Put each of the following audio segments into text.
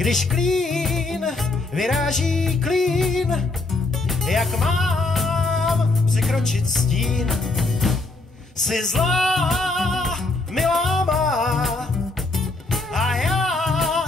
Když klín vyráží klín, jak mám překročit stín. Jsi zlá, milá má, a já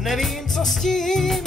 nevím, co s tím.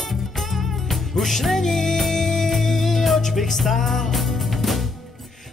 Už není, oč bych stál.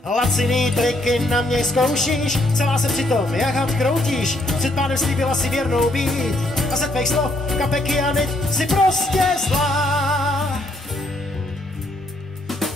Laciný triky na mě zkoušíš, celá se přitom jak had kroutíš. Před pánem slíbila si věrnou být a ze tvých slov kapeky a nit si prostě zlá.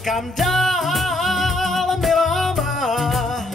Kam dál, milá má,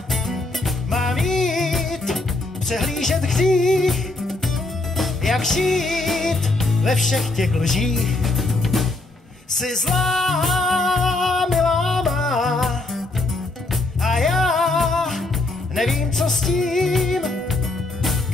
mám jít, přehlížet hřích, jak žít ve všech těch lžích. Jsi zlá,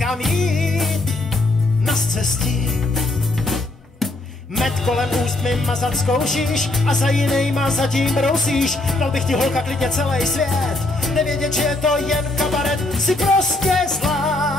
kam jít na cestí. Med kolem úst mi mazat zkoušíš a za jinýma zatím brousíš. Dal bych ti holka klidně celý svět, nevědět, že je to jen kabaret, si prostě zlá.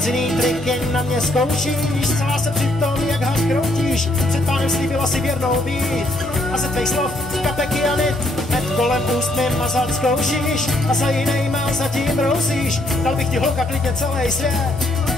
Laciný triky na mě zkoušíš, celá se přitom jak had kroutíš. Před pánem slíbila si věrnou být a ze tvých slov kapeky a nit. Med kolem úst mi mazat zkoušíš a za jinýma zatím rousíš. Dal bych ti holka klidně celý svět,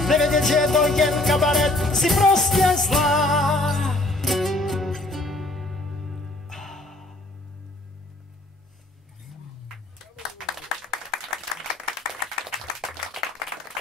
nevědět, že je to jen kabaret, si prostě zlá.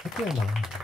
Děkujeme.